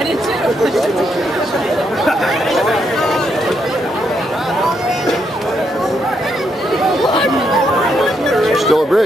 I did too.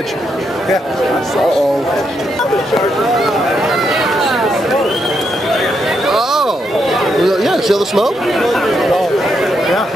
Still. Yeah. Uh-oh. Oh. Yeah, see all the smoke? Yeah,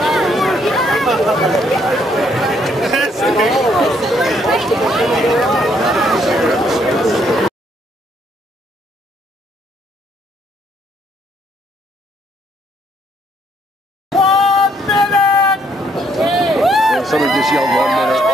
somebody just yelled one minute.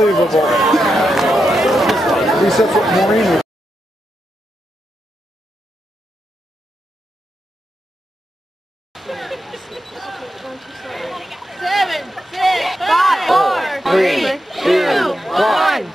Unbelievable. At least that's what Maureen was. Seven, six, five, four, three, two, one.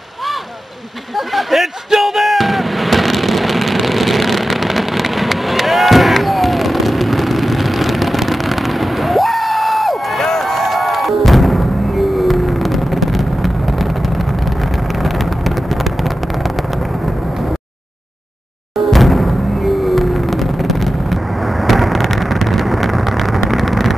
It's still there!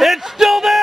It's still there!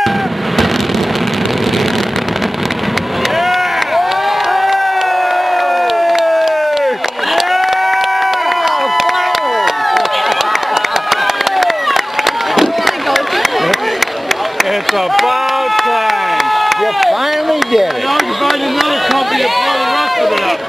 It's about time. You finally did it. Now you find another company to blow the rest of it up.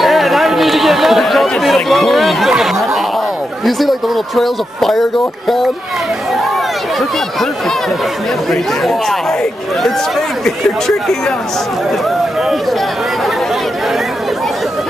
yeah, now you need to get another company to blow the rest of it up. Oh, you see like the little trails of fire going on? Look how perfect that snap right there. It's fake. They're tricking us.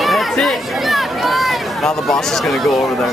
That's it. Now the boss is gonna go over there.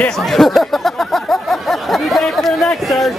Yeah. Be back for the next start.